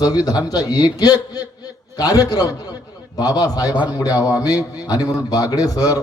संविधानचा एक एक कार्यक्रम बाबासाहेबांमुळे आहो आम्ही. आणि म्हणून बागडे सर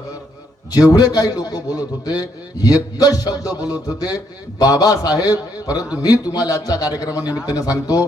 जेवढे काही लोक बोलत होते एकच शब्द बोलत होते बाबासाहेब परंतु मी तुम्हाला आजच्या कार्यक्रमानिमित्ताने सांगतो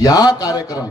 या कार्यक्रम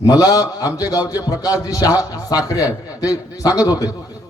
मला आमचे गावचे प्रकाशजी शहा साखरे आहेत ते सांगत होते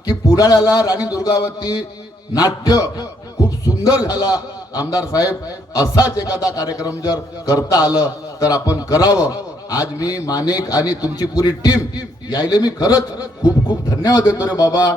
की पुराण्याला राणी दुर्गावती नाट्य खूप सुंदर झाला आमदार साहेब असाच एखादा कार्यक्रम जर करता आलं तर आपण करावं. आज मी मानिक आणि तुमची पुरी टीम यायले मी खरंच खूप खूप धन्यवाद देतो रे बाबा.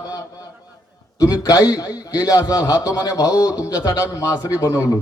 तुम्ही काही केले असाल हा तो म्हणे भाऊ तुमच्यासाठी आम्ही मासरी बनवलो.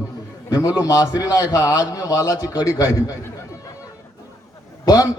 मी म्हणलो मासरी नाही खा आज मी वालाची कडी खाईन पण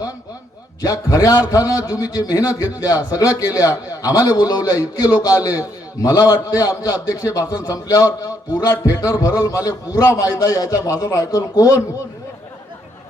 ज्या खऱ्या अर्थानं तुम्ही मेहनत घेतल्या सगळ्या केल्या आम्हाला बोलवल्या इतके लोक आले मला वाटते आमच्या अध्यक्ष भाषण संपल्यावर पुरा थिएटर भरल मला पुरा माहीत आहे याच्या भाषण ऐकून कोण?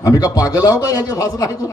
आम्ही का पागल आहो का याचे भाषण ऐकून?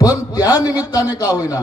पण त्या निमित्ताने का होईना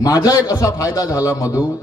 माझा एक असा फायदा झाला मधू.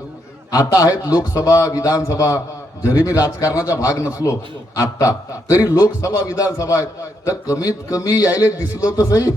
आता आहेत लोकसभा विधानसभा. जरी मी राजकारणाचा भाग नसलो आता तरी लोकसभा विधानसभा आहेत. तर कमीत कमी यायले दिसलो तर सही.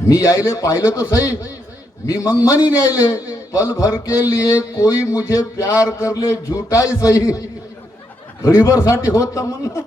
मी यायले पाहिलं तर सही. मी मग मनी न्यायले. पल भर के लिए कोई मुझे प्यार कर ले सही. घडीभरसाठी होत मग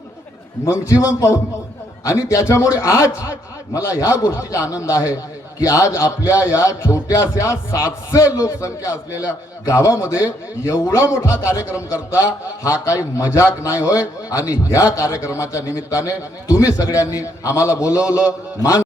मगची मग पाहून आणि त्याच्यामुळे आज मला ह्या गोष्टीचा आनंद आहे की आज आपल्या या छोट्याशा सातशे लोकसंख्या असलेल्या गावामध्ये एवढा मोठा कार्यक्रम करता हा काही मजाक नाही होय. आणि ह्या कार्यक्रमाच्या निमित्ताने तुम्ही सगळ्यांनी आम्हाला बोलवलं. मान